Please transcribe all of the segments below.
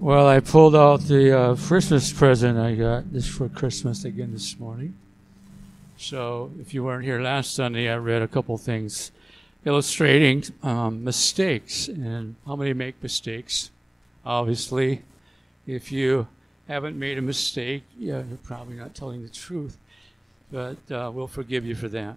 Well, I pulled out the uh, Christmas present I got this for Christmas again this morning. So, if you weren't here last Sunday, I read a couple things illustrating um, mistakes and how many make mistakes. Obviously, if you haven't made a mistake, yeah, you're probably not telling the truth, but uh, we'll forgive you for that.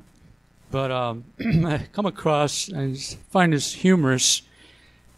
But um, I come across and find this humorous.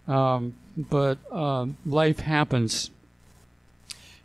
Um, but um, life happens.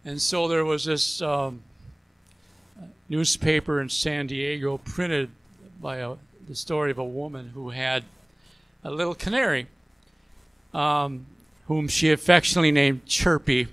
And so there was this um, newspaper in San Diego printed by a, the story of a woman who had a little canary, um, whom she affectionately named Chirpy.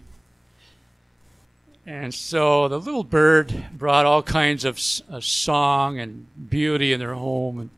And so the little bird brought all kinds of uh, song and beauty in their home. And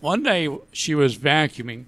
one day she was vacuuming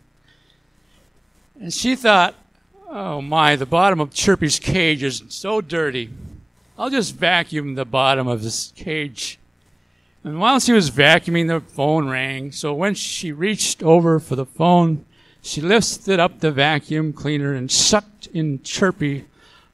and she thought, oh my, the bottom of Chirpy's cage is so dirty. I'll just vacuum the bottom of this cage. And while she was vacuuming, the phone rang. So when she reached over for the phone, she lifted up the vacuum cleaner and sucked in Chirpy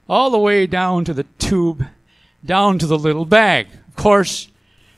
all the way down to the tube, down to the little bag. Of course,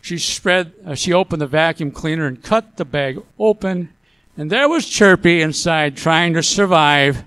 she spread, uh, she opened the vacuum cleaner and cut the bag open and there was Chirpy inside trying to survive.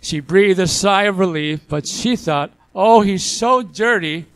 She breathed a sigh of relief, but she thought, oh, he's so dirty.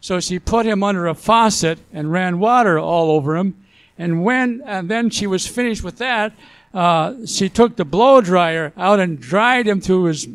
So she put him under a faucet and ran water all over him. And when, and then she was finished with that, uh, she took the blow dryer out and dried him to his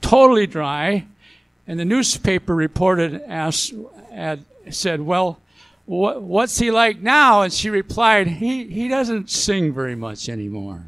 totally dry. And the newspaper reported asked, had, said, well, what, what's he like now? And she replied, he, he doesn't sing very much anymore.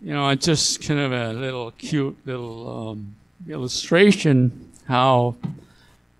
You know, it's just kind of a little cute little um, illustration how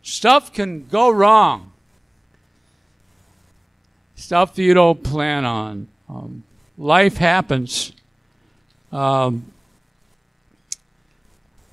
stuff can go wrong. Stuff you don't plan on. Um, life happens. Um,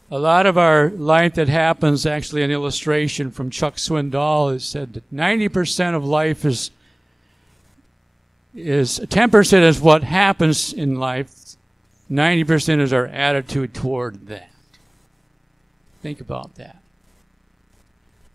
a lot of our life that happens, actually, an illustration from Chuck Swindoll is said that 90% of life is is 10% is what happens in life, 90% is our attitude toward that. Think about that.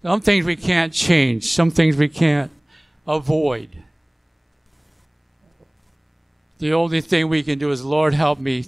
Some things we can't change, some things we can't avoid. The only thing we can do is, Lord, help me,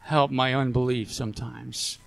help my unbelief sometimes.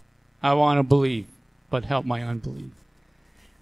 I want to believe, but help my unbelief.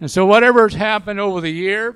And so, whatever has happened over the year,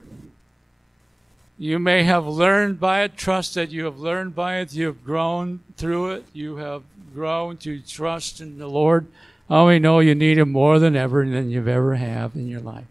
you may have learned by it, trust that you have learned by it, you have grown through it, you have grown to trust in the Lord. Oh, we know you need Him more than ever than you've ever have in your life.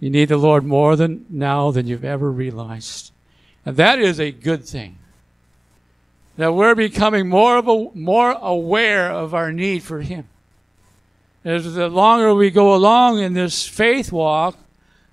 You need the Lord more than now than you've ever realized. And that is a good thing. That we're becoming more of a, more aware of our need for Him. As the longer we go along in this faith walk,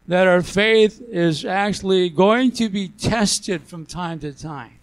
that our faith is actually going to be tested from time to time.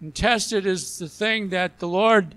And tested is the thing that the Lord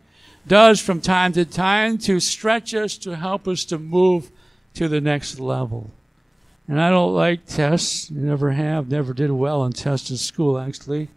does from time to time to stretch us, to help us to move to the next level. And I don't like tests. Never have. Never did well on tests in school, actually.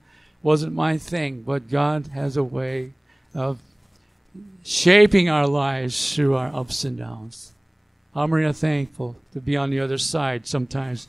Wasn't my thing. But God has a way of shaping our lives through our ups and downs. How many are thankful to be on the other side? Sometimes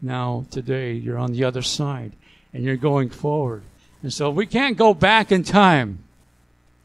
now, today, you're on the other side and you're going forward. And so we can't go back in time.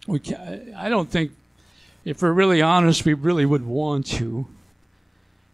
We can, I don't think, if we're really honest, we really would want to.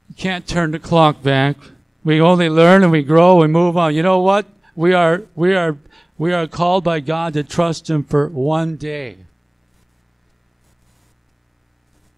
You can't turn the clock back. We only learn and we grow and move on. You know what? We are, we are, we are called by God to trust Him for one day.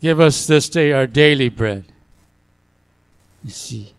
Give us this day our daily bread. You see.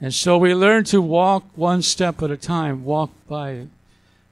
And so we learn to walk one step at a time, walk by,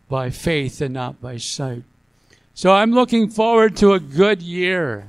by faith and not by sight. So I'm looking forward to a good year.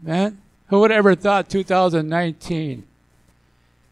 Man, who would ever thought 2019?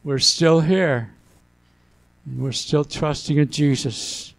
We're still here. And we're still trusting in Jesus.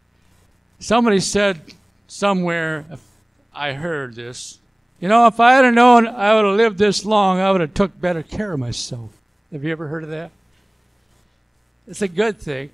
Somebody said somewhere, I heard this, you know, if I had known I would have lived this long, I would have took better care of myself. Have you ever heard of that? It's a good thing.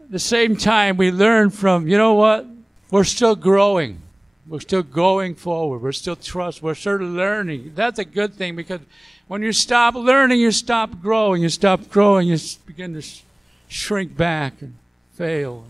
At the same time, we learn from, you know what? We're still growing. We're still going forward. We're still trust. We're still learning. That's a good thing because when you stop learning, you stop growing. You stop growing, you begin to sh- shrink back and fail.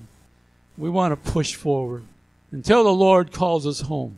We want to push forward until the Lord calls us home.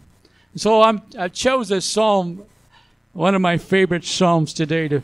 So I'm, I chose this psalm, one of my favorite psalms today, to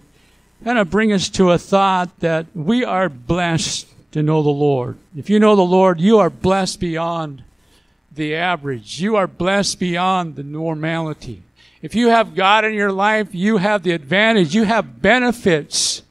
kind of bring us to a thought that we are blessed to know the Lord. If you know the Lord, you are blessed beyond the average. You are blessed beyond the normality. If you have God in your life, you have the advantage. You have benefits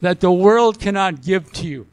that the world cannot give to you.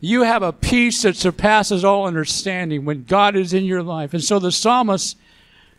You have a peace that surpasses all understanding when God is in your life. And so the psalmist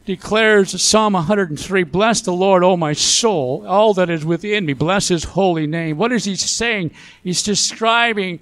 declares Psalm 103, Bless the Lord, O my soul, all that is within me. Bless his holy name. What is he saying? He's describing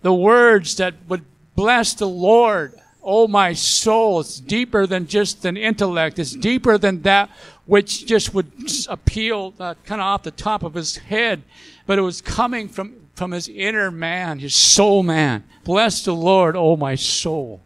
the words that would bless the Lord, O my soul. It's deeper than just an intellect. It's deeper than that which just would appeal uh, kind of off the top of his head. But it was coming from, from his inner man, his soul man. Bless the Lord, O my soul.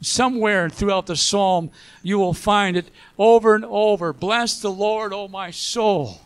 Somewhere throughout the psalm, you will find it over and over. Bless the Lord, O my soul.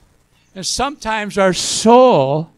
And sometimes our soul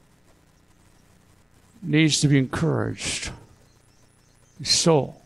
needs to be encouraged. Soul.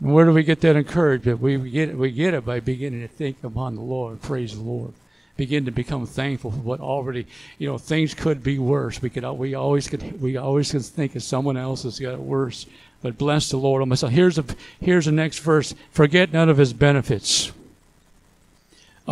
And where do we get that encouragement? We get it, we get it by beginning to think upon the Lord. Praise the Lord. Begin to become thankful for what already, you know, things could be worse. We could, we always could, we always could think of someone else has got it worse. But bless the Lord on myself. Here's a, here's the next verse. Forget none of his benefits.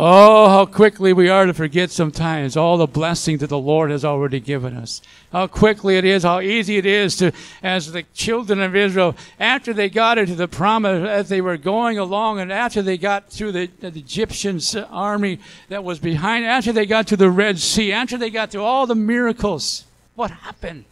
Oh, how quickly we are to forget sometimes all the blessings that the Lord has already given us. How quickly it is, how easy it is to, as the children of Israel, after they got into the promise, as they were going along, and after they got through the, the Egyptian army that was behind, after they got to the Red Sea, after they got through all the miracles, what happened?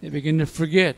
They begin to forget.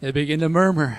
They begin to murmur.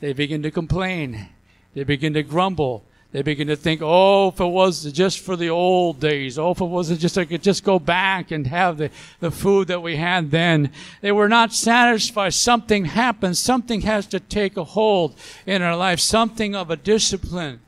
They begin to complain. They begin to grumble. They begin to think, oh, if it was just for the old days, oh, if it was just, I could just go back and have the, the food that we had then. They were not satisfied. Something happens. Something has to take a hold in our life. Something of a discipline.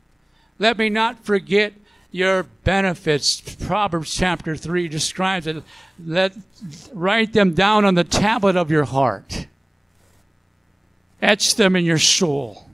Let me not forget your benefits. Proverbs chapter 3 describes it. Let, write them down on the tablet of your heart. Etch them in your soul.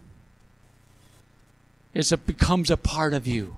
It becomes a part of you.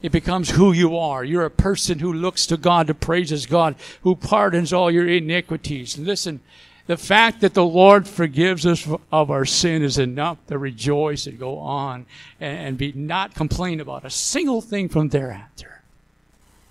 It becomes who you are. You're a person who looks to God, to praises God, who pardons all your iniquities. Listen, the fact that the Lord forgives us of our sin is enough to rejoice and go on and, be not complain about a single thing from thereafter.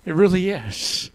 It really is.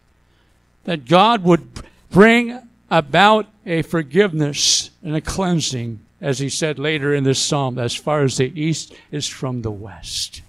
That God would bring about a forgiveness and a cleansing as he said later in this psalm, as far as the east is from the west.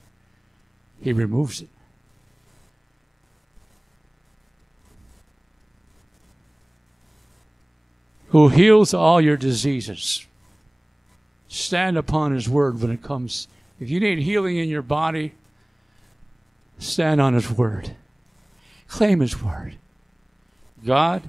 He removes it. Who heals all your diseases. Stand upon his word when it comes. If you need healing in your body, stand on his word. Claim his word. God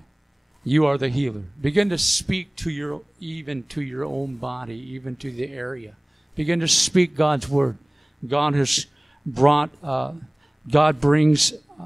you are the healer. Begin to speak to your, even to your own body, even to the area. Begin to speak God's word. God has brought, uh, God brings uh,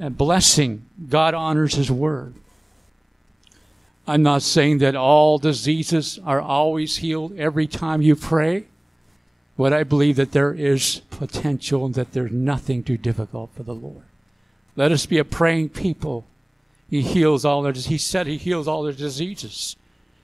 a blessing. God honors his word. I'm not saying that all diseases are always healed every time you pray, but I believe that there is potential and that there's nothing too difficult for the Lord. Let us be a praying people he heals all their He said he heals all their diseases.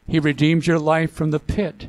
He redeems your life from the pit.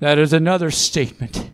That is another statement.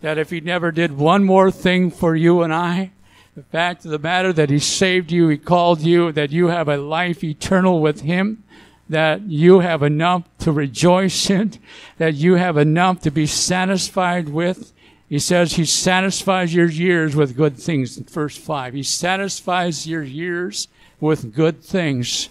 That if he never did one more thing for you and I, the fact of the matter that he saved you, he called you, that you have a life eternal with him, that you have enough to rejoice in, that you have enough to be satisfied with. He says he satisfies your years with good things in verse 5. He satisfies your years with good things.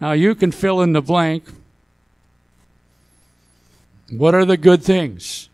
Now you can fill in the blank. What are the good things?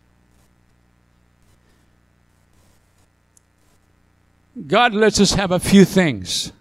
God lets us have a few things.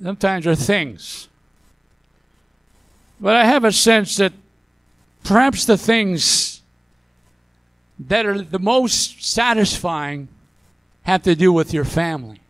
Sometimes they're things. But I have a sense that perhaps the things that are the most satisfying have to do with your family,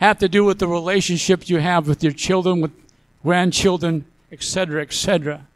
have to do with the relationship you have with your children, with grandchildren, etc., etc.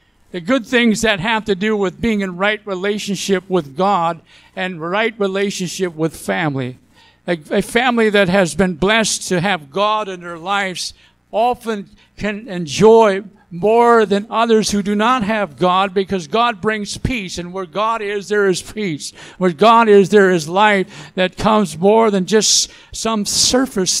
The good things that have to do with being in right relationship with God and right relationship with family. A, a family that has been blessed to have God in their lives often can enjoy more than others who do not have God because God brings peace. And where God is, there is peace. Where God is, there is light that comes more than just some surface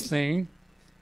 thing,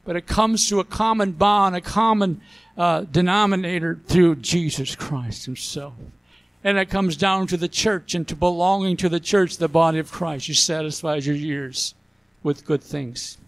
but it comes to a common bond, a common uh, denominator through Jesus Christ Himself. And it comes down to the church and to belonging to the church, the body of Christ. You satisfy your years with good things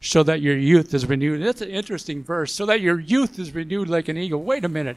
so that your youth is renewed. That's an interesting verse. So that your youth is renewed like an eagle. Wait a minute.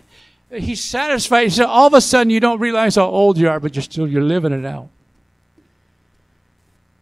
He's satisfied. So all of a sudden you don't realize how old you are, but you're still you're living it out.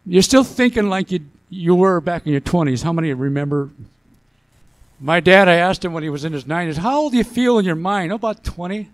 You're still thinking like you you were back in your twenties. How many remember? My dad, I asked him when he was in his nineties, how old do you feel in your mind? Oh, about twenty.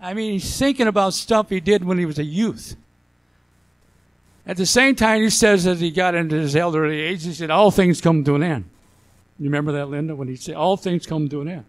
I mean, he's thinking about stuff he did when he was a youth. At the same time, he says as he got into his elderly age, he said, All things come to an end. You remember that, Linda, when he said, All things come to an end.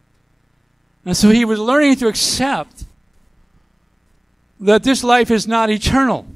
And so he was learning to accept that this life is not eternal.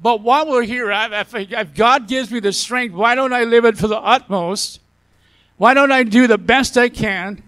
But while we're here, if God gives me the strength, why don't I live it for the utmost? Why don't I do the best I can?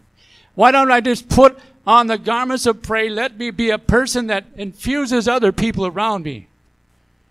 Why don't I just put on the garments of prayer? Let me be a person that infuses other people around me.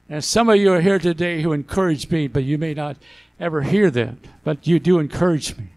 And some of you are here today who encourage me, but you may not ever hear that. But you do encourage me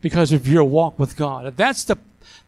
because of your walk with God. That's the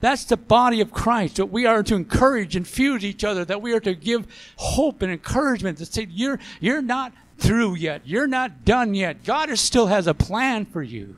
that's the body of Christ. That we are to encourage and fuse each other. That we are to give hope and encouragement. To say you're you're not through yet. You're not done yet. God still has a plan for you.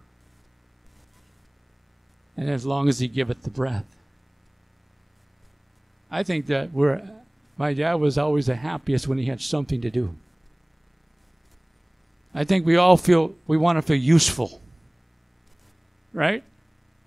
And as long as He giveth the breath. I think that we're my dad was always the happiest when he had something to do. I think we all feel we want to feel useful. Right?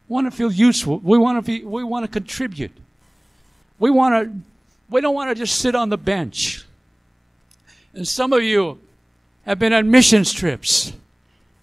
Want to feel useful. We want to be we want to contribute. We want to we don't want to just sit on the bench. And some of you have been on missions trips.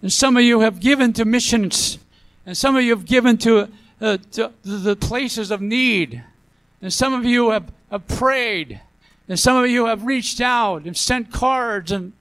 And some of you have given to missions. And some of you have given to, uh, to the places of need. And some of you have have prayed, and some of you have reached out and sent cards and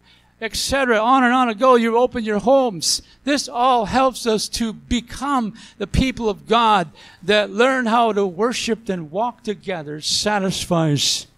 etc. On and on and go. You open your homes. This all helps us to become the people of God that learn how to worship and walk together. Satisfies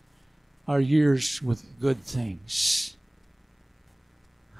our years with good things.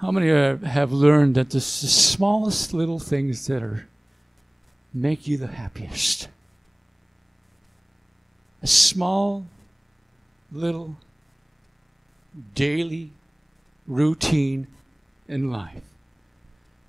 How many have learned that the smallest little things that are make you the happiest? A small little daily routine in life.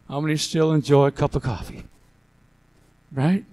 How many still enjoy a cup of coffee? Right?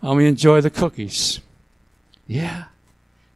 How many enjoy the cookies? Yeah.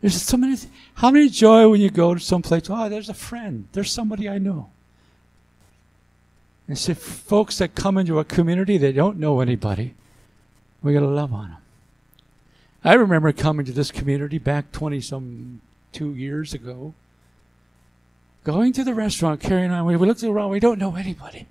There's so many. How many enjoy when you go to some place? Oh, there's a friend. There's somebody I know. And see, folks that come into a community, they don't know anybody. We got to love on them. I remember coming to this community back 20 some two years ago, going to the restaurant, carrying on. We looked around, we don't know anybody.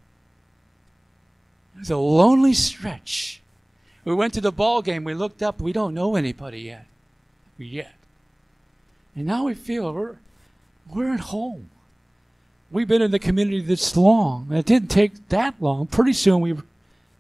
It was a lonely stretch. We went to the ball game, we looked up, we don't know anybody yet. Yet. And now we feel we're, we're at home. We've been in the community this long. It didn't take that long. Pretty soon we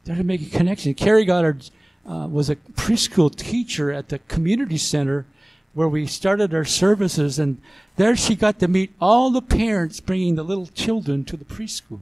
started making connections. Carrie Goddard uh, was a preschool teacher at the community center where we started our services, and there she got to meet all the parents bringing the little children to the preschool.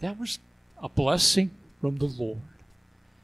That was a blessing from the Lord.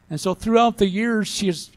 And so throughout the years, she has,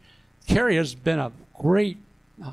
Carrie has been a great uh,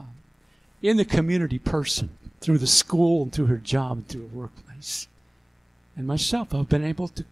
in the community person through the school and through her job and through her workplace. And myself, I've been able to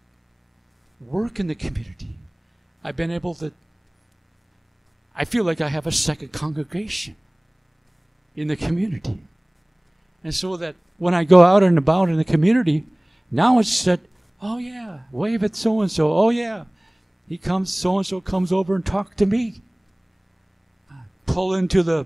work in the community. I've been able to I feel like I have a second congregation in the community. And so that when I go out and about in the community, now it's that, oh yeah, wave at so and so. Oh yeah, he comes, so and so comes over and talk to me. I Pull into the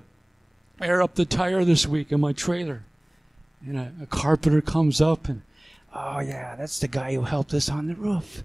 air up the tire this week in my trailer. And a, a carpenter comes up and, oh yeah, that's the guy who helped us on the roof.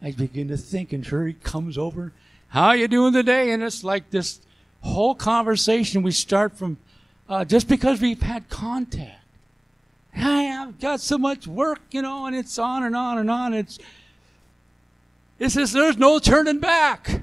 I begin to think, and sure he comes over, how are you doing today? And it's like this whole conversation we start from uh, just because we've had contact. Hey, I've got so much work, you know, and it's on and on and on. It's it says there's no turning back.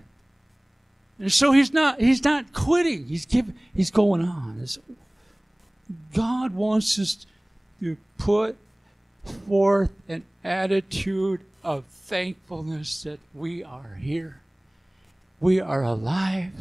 And so he's not he's not quitting. He's giving he's going on. It's, God wants us to put forth an attitude of thankfulness that we are here. We are alive.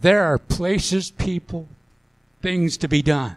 There are places, people, things to be done,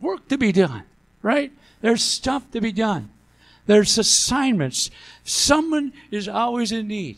work to be done, right? There's stuff to be done. There's assignments. Someone is always in need.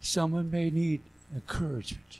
Someone may need encouragement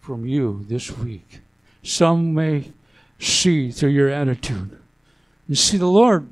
from you this week. Some may see through your attitude. You see, the Lord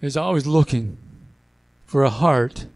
is always looking for a heart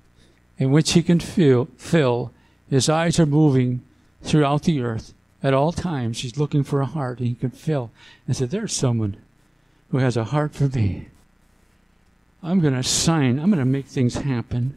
in which He can feel, fill. His eyes are moving throughout the earth at all times. He's looking for a heart He can fill. And said, There's someone who has a heart for me. I'm going to sign, I'm going to make things happen.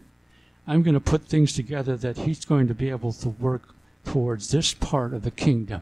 I'm going to put things together that He's going to be able to work towards this part of the kingdom.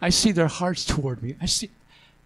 I see their hearts toward me. I see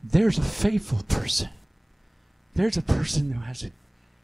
there's a faithful person. There's a person who has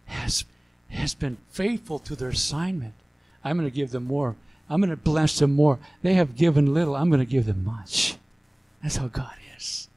has has been faithful to their assignment. I'm going to give them more. I'm going to bless them more. They have given little. I'm going to give them much. That's how God is.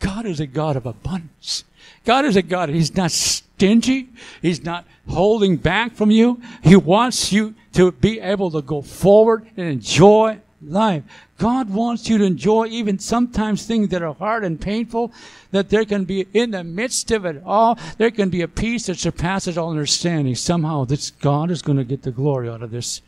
God is a God of abundance. God is a God. He's not stingy. He's not holding back from you. He wants you to be able to go forward and enjoy life. God wants you to enjoy even sometimes things that are hard and painful, that there can be in the midst of it all, there can be a peace that surpasses all understanding. Somehow this God is going to get the glory out of this.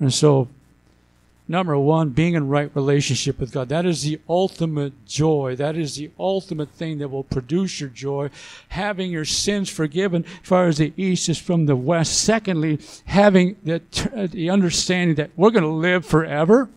And so Number one, being in right relationship with God. That is the ultimate joy. That is the ultimate thing that will produce your joy. Having your sins forgiven as far as the east is from the west. Secondly, having the, the understanding that we're going to live forever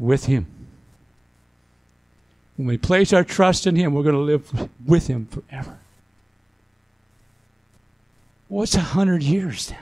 with Him. When we place our trust in Him, we're going to live with Him forever. What's a hundred years then?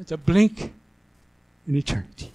It's a blink in eternity.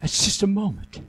It's just a moment.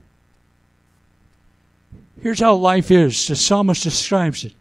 Here's how life is. The psalmist describes it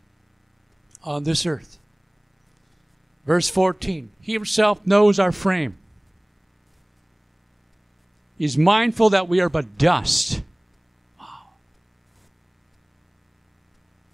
on this earth. Verse 14 He himself knows our frame. He's mindful that we are but dust. Wow.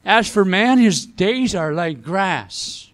As for man, his days are like grass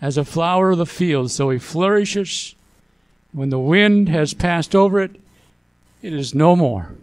as a flower of the field, so he flourishes. When the wind has passed over it, it is no more.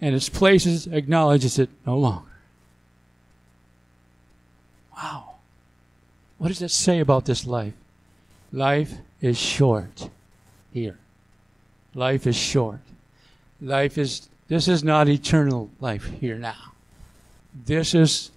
And its places acknowledges it no longer. Wow. What does that say about this life? Life is short here. Life is short. Life is, this is not eternal life here now. This is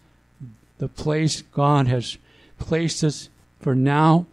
the place God has placed us for now.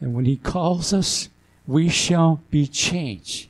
And when He calls us, we shall be changed.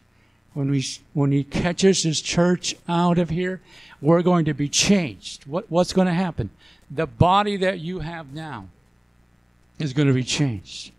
When, we, when He catches His church out of here, we're going to be changed. What, what's going to happen? The body that you have now is going to be changed.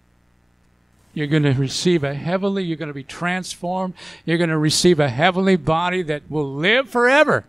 You're going to receive a heavenly, you're going to be transformed. You're going to receive a heavenly body that will live forever.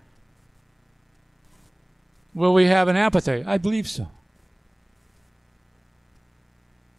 Will we have an appetite? I believe so.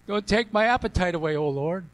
Don't take my appetite away, O Lord.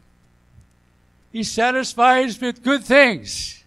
He satisfies with good things.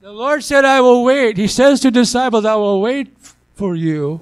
The Lord said, I will wait. He says to disciples, I will wait for you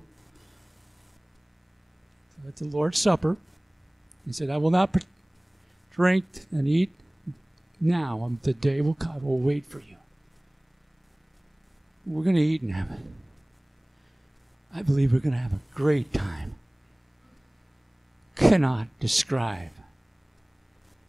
at the Lord's Supper. He said, I will not drink and eat now. Um, the day will come. I will wait for you. We're going to eat in heaven. I believe we're going to have a great time cannot describe,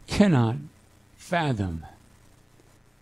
cannot fathom.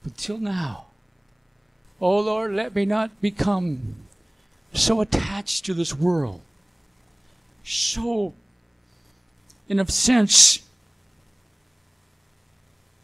But till now, oh Lord, let me not become so attached to this world so, in a sense,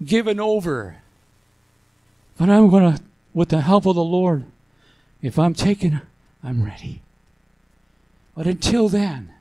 given over. But I'm going to, with the help of the Lord, if I'm taken, I'm ready. But until then,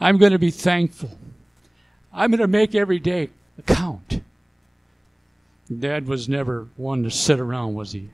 I'm going to be thankful. I'm going to make every day count. Dad was never one to sit around, was he?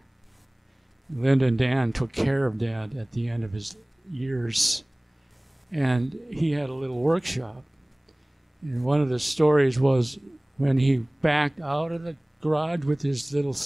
Linda and Dan took care of Dad at the end of his years. And he had a little workshop. One of the stories was when he backed out of the garage with his little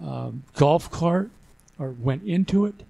um, golf cart or went into it.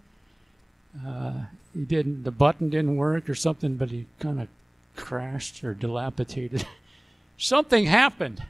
Uh, he didn't, the button didn't work or something, but he kind of crashed or dilapidated. something happened.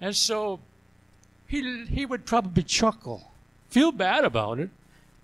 And so he, he would probably chuckle, feel bad about it,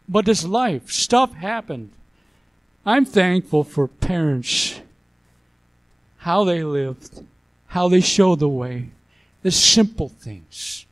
but it's life. Stuff happened. I'm thankful for parents, how they lived, how they showed the way, the simple things,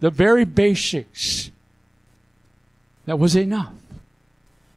the very basics. That was enough.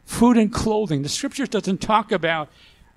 Food and clothing. The scripture doesn't talk about,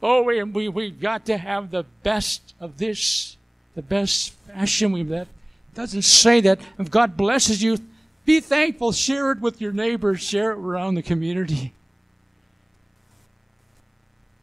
oh, we, we, we've got to have the best of this, the best fashion. we've that doesn't say that. If God blesses you, be thankful, share it with your neighbors, share it around the community.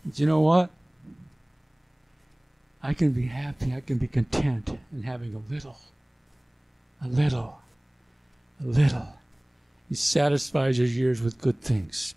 But you know what? I can be happy, I can be content in having a little, a little, a little. He satisfies his years with good things.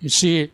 You see,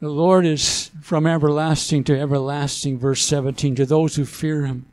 the Lord is from everlasting to everlasting, verse 17, to those who fear him.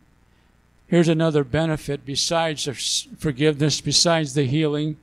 Here's another benefit besides the forgiveness, besides the healing,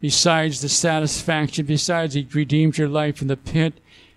besides the satisfaction, besides he redeems your life from the pit,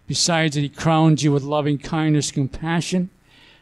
besides that he crowns you with loving kindness, compassion.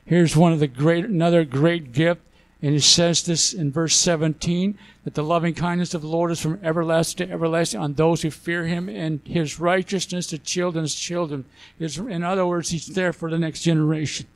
Here's one of the great, another great gift and it says this in verse 17 that the loving kindness of the Lord is from everlasting to everlasting on those who fear him and his righteousness to children's children. In other words, he's there for the next generation.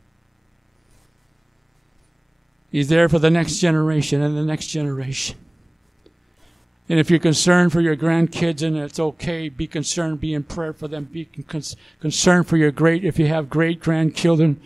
He's there for the next generation and the next generation. And if you're concerned for your grandkids and it's okay, be concerned, be in prayer for them, be con- concerned for your great, if you have great grandchildren.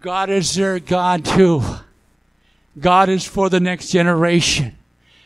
God is their God too. God is for the next generation.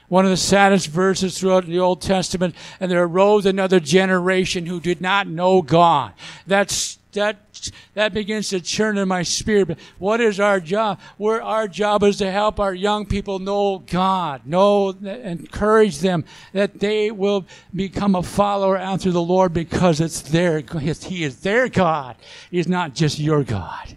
One of the saddest verses throughout the Old Testament, and there arose another generation who did not know God. That's that that begins to churn in my spirit. But what is our job? Our job is to help our young people know God, know, encourage them that they will become a follower after the Lord because it's their He is their God. He's not just your God.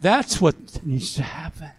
That's what needs to happen.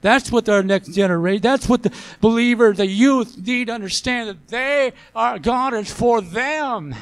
That's what our next generation, that's what the believer, the youth need to understand that they are, God is for them.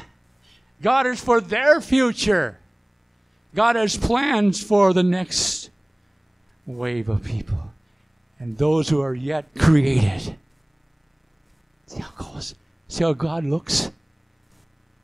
God is for their future. God has plans for the next wave of people and those who are yet created. See how, goes, see how God looks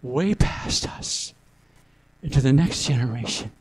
way past us into the next generation.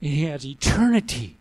And He has eternity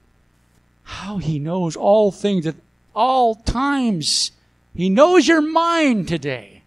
how he knows all things at all times. He knows your mind today.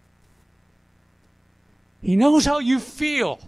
He knows how you feel.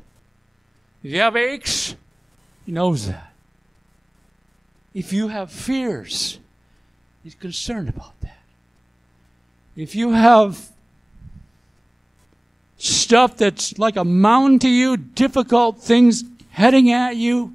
Do you have aches, he knows that. If you have fears, he's concerned about that. If you have stuff that's like a mountain to you, difficult things heading at you,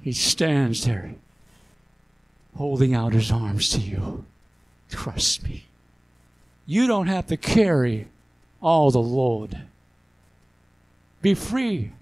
he stands there holding out his arms to you. Trust me. You don't have to carry all the load. Be free.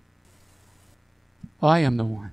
I am the one.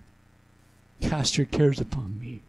Cast your cares upon me.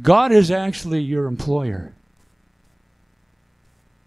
God is actually your employer.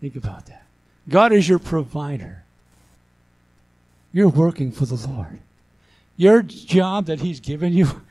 Think about that. God is your provider. You're working for the Lord. Your job that He's given you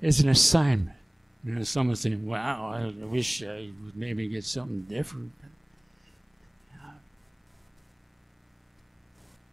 is an assignment. You know, someone saying, wow, I wish I would maybe get something different.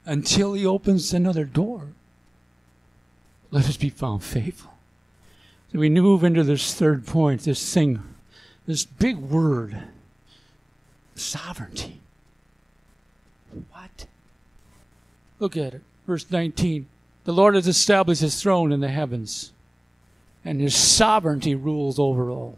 Until he opens another door, let us be found faithful. So we move into this third point, this thing, this big word, sovereignty. What? Look at it. Verse 19. The Lord has established his throne in the heavens, and his sovereignty rules over all.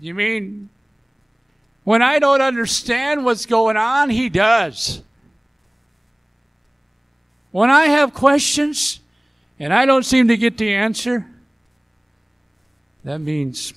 You mean when I don't understand what's going on, he does. When I have questions and I don't seem to get the answer, that means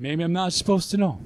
maybe I'm not supposed to know.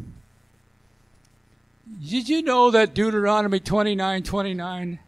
Did you know that Deuteronomy 29 29?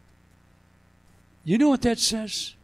You know what that says?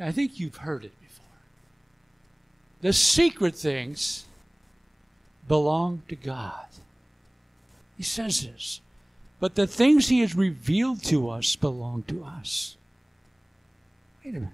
I think you've heard it before. The secret things belong to God. He says this. But the things He has revealed to us belong to us. Wait a minute.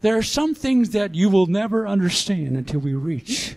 There are some things that you will never understand until we reach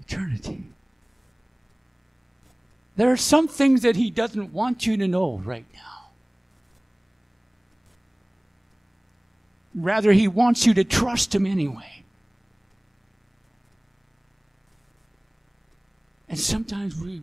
eternity. There are some things that He doesn't want you to know right now. Rather, He wants you to trust Him anyway. And sometimes we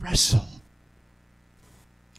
wrestle.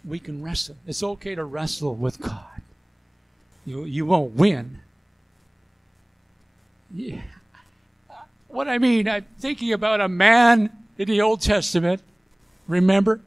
We can wrestle. It's okay to wrestle with God. You, you won't win. Yeah. What I mean, I'm thinking about a man in the Old Testament. Remember?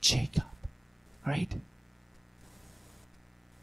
Jacob, right?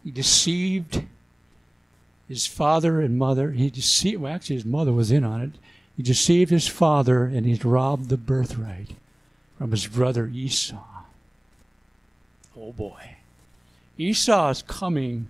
He deceived his father and mother. He deceived, well, actually, his mother was in on it. He deceived his father and he robbed the birthright from his brother Esau. Oh boy. Esau is coming.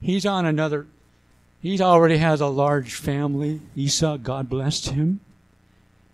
He's on another, he already has a large family. Esau, God blessed him.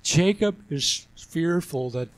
Jacob is fearful that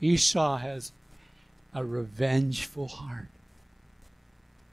Esau has a revengeful heart.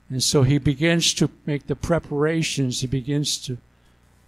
And so he begins to make the preparations. He begins to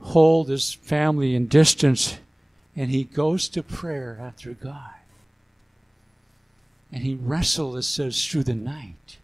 hold his family in distance and he goes to prayer after God. And he wrestles, it says, through the night.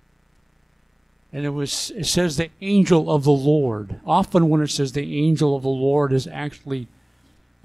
And it was it says the angel of the Lord. Often when it says the angel of the Lord is actually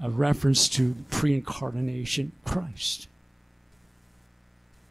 a reference to pre-incarnation Christ.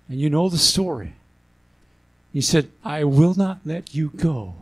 And you know the story. He said, I will not let you go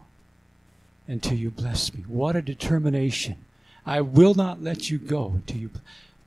until you bless me. What a determination. I will not let you go until you.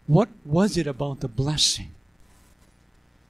What was it about the blessing?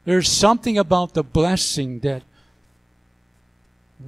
There's something about the blessing that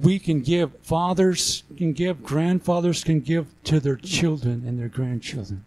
we can give, fathers can give, grandfathers can give to their children and their grandchildren.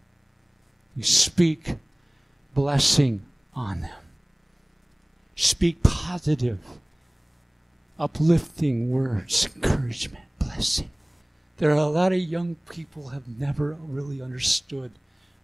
You speak blessing on them. Speak positive, uplifting words, encouragement, blessing. There are a lot of young people have never really understood.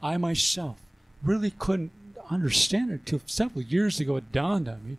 I myself really couldn't understand it until several years ago it dawned on me.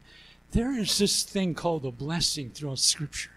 There is this thing called a blessing throughout Scripture,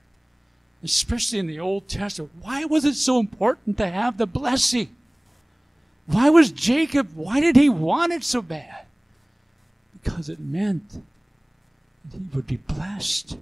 especially in the Old Testament. Why was it so important to have the blessing? Why was Jacob, why did he want it so bad? Because it meant that he would be blessed.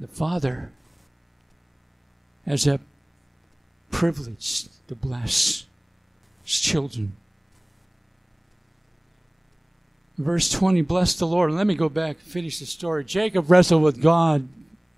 The Father has a privilege to bless his children. Verse 20, bless the Lord. Let me go back and finish the story. Jacob wrestled with God.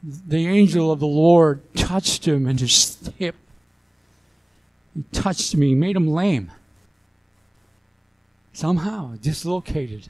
The angel of the Lord touched him in his hip. He touched me, made him lame. Somehow, dislocated.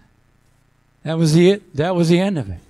That was the it. That was the end of it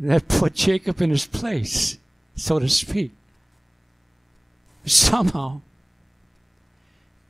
that put Jacob in his place, so to speak. Somehow,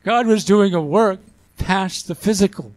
God was doing a work past the physical.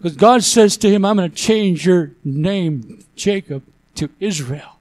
Because God says to him, I'm going to change your name, Jacob, to Israel.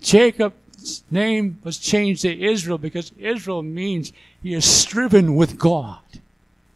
Jacob's name was changed to Israel because Israel means he is striven with God.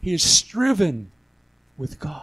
He is striven with God.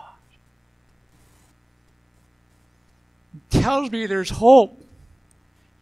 tells me there's hope.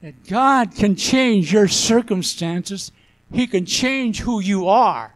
That God can change your circumstances. He can change who you are.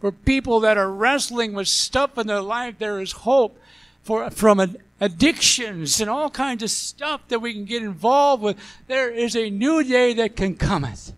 For people that are wrestling with stuff in their life, there is hope for, from addictions and all kinds of stuff that we can get involved with. There is a new day that can cometh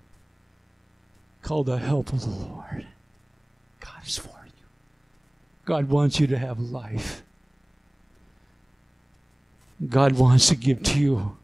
called the help of the Lord. God is for you. God wants you to have life. God wants to give to you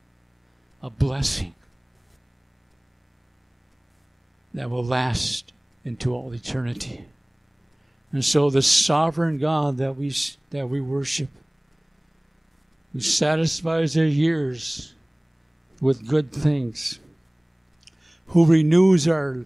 a blessing that will last into all eternity. And so the sovereign God that we that we worship who satisfies their years with good things, who renews our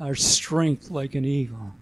our strength like an eagle.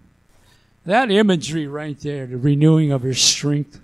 That imagery right there, the renewing of his strength.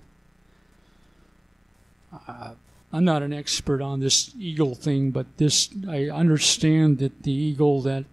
Uh, I'm not an expert on this eagle thing, but this I understand that the eagle that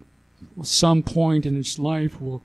at some point in its life will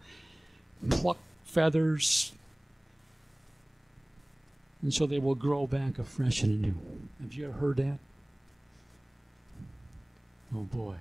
pluck feathers, and so they will grow back afresh and anew. Have you ever heard that? Oh boy.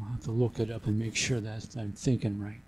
I'll have to look it up and make sure that I'm thinking right.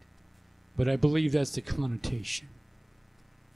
But I believe that's the connotation.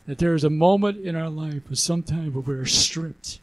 That there is a moment in our life, or sometime where we're stripped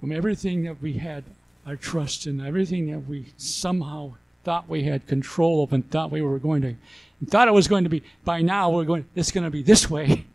from everything that we had our trust in, everything that we somehow thought we had control of and thought we were going to, and thought it was going to be, by now we're going, it's going to be this way.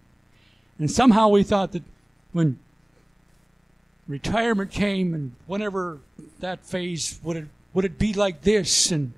And somehow we thought that when retirement came and whenever that phase would it, would it be like this? And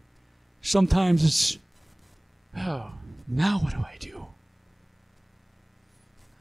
sometimes it's, oh, now what do I do?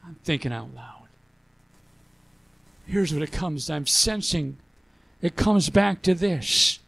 I'm thinking out loud. Here's what it comes. I'm sensing it comes back to this.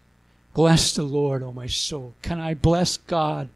Bless the Lord, O oh my soul. Can I bless God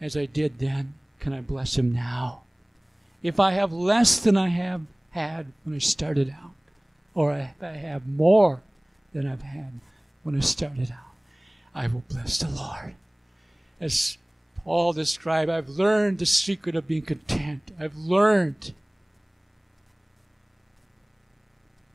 as I did then? Can I bless Him now? If I have less than I have had when I started out, or if I have more than I've had when I started out, I will bless the Lord. As Paul described, I've learned the secret of being content. I've learned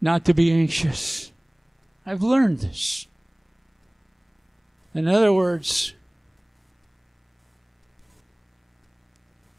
not to be anxious. I've learned this. In other words,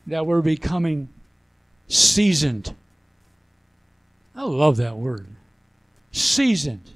that we're becoming seasoned. I love that word. Seasoned.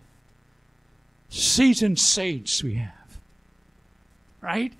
Seasoned saints we have. Right?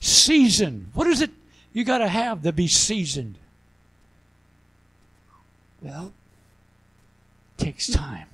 Seasoned. What is it you got to have to be seasoned? Well, it takes time.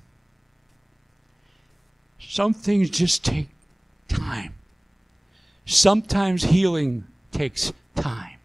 Some things just take time. Sometimes healing takes time.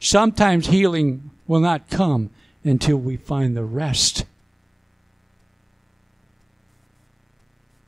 Sometimes healing will not come until we find the rest.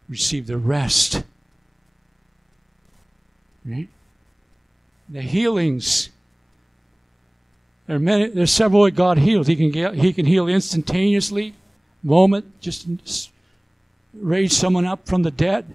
Receive the rest. Right? The healings. There are many. There's several that God heals. He can get, He can heal instantaneously, moment, just raise someone up from the dead.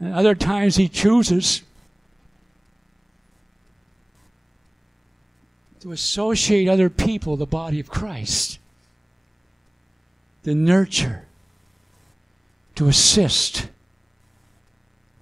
And other times he chooses to associate other people, the body of Christ, to nurture, to assist,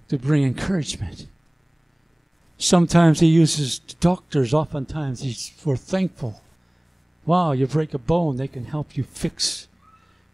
to bring encouragement. Sometimes he uses doctors, oftentimes he's for thankful. Wow, you break a bone, they can help you fix,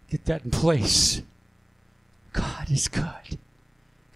get that in place. God is good.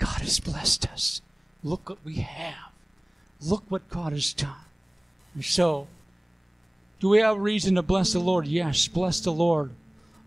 God has blessed us. Look what we have. Look what God has done. And so, do we have reason to bless the Lord? Yes, bless the Lord.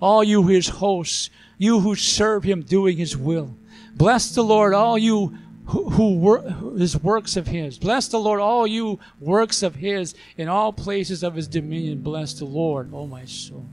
All you his hosts, you who serve him doing his will. Bless the Lord, all you who, who work his works of his. Bless the Lord, all you works of his in all places of his dominion. Bless the Lord, O oh my soul.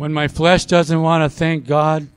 When my flesh doesn't want to thank God,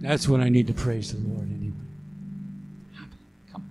that's when I need to praise the Lord anyway. Come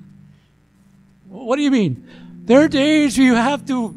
on. What do you mean? There are days where you have to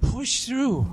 push through.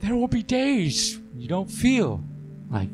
There will be days you don't feel like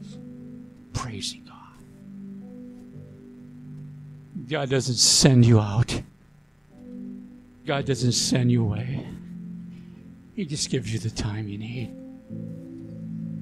praising God. God doesn't send you out. God doesn't send you away. He just gives you the time you need.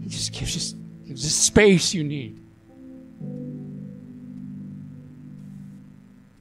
He just gives you gives the space you need.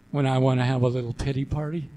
When I want to have a little pity party,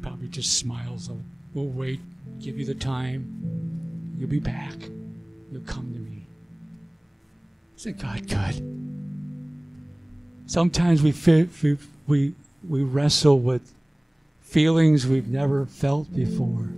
probably just smiles oh, We'll wait, give you the time. You'll be back. You'll come to me. Isn't God good? Sometimes we, we, we, we wrestle with feelings we've never felt before.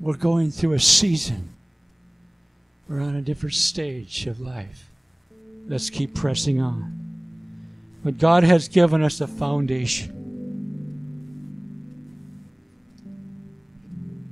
We're going through a season. We're on a different stage of life. Let's keep pressing on. But God has given us a foundation.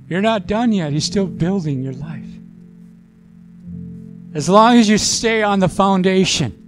You're not done yet. He's still building your life. As long as you stay on the foundation,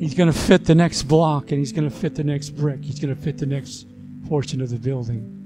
He's going to fit the next block and He's going to fit the next brick. He's going to fit the next portion of the building.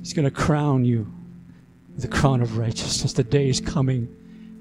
He's going to crown you with the crown of righteousness. The day is coming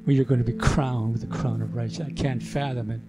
when you're going to be crowned with the crown of righteousness. I can't fathom it.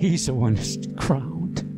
He's the one who's crowned.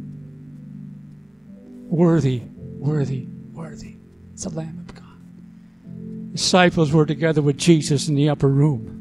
Worthy, worthy, worthy. It's the Lamb of God. Disciples were together with Jesus in the upper room.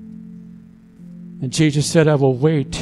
And Jesus said, I will wait.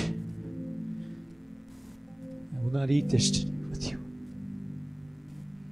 I will not eat this today with you.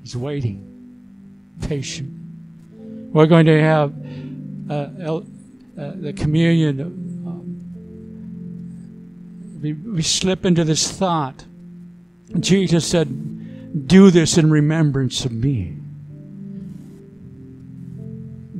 He's waiting, patient. We're going to have uh, uh, the communion. Um, we, we slip into this thought. Jesus said, Do this in remembrance of me.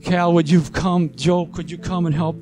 Cal, would you come? Joel, could you come and help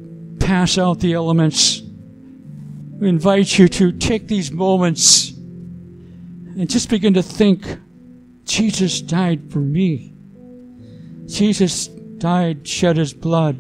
pass out the elements? We invite you to take these moments and just begin to think Jesus died for me. Jesus died, shed his blood.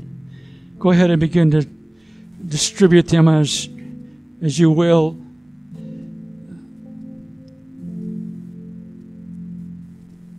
Go ahead and begin to distribute them as, as you will.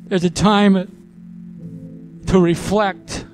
There's a time to reflect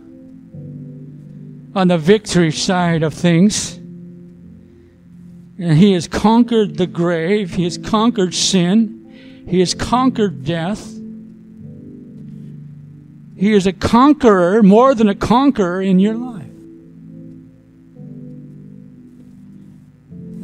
on the victory side of things. And he has conquered the grave. He has conquered sin. He has conquered death. He is a conqueror, more than a conqueror in your life.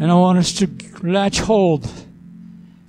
And I want us to latch hold.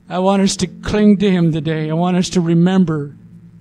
I want us to cling to Him today. I want us to remember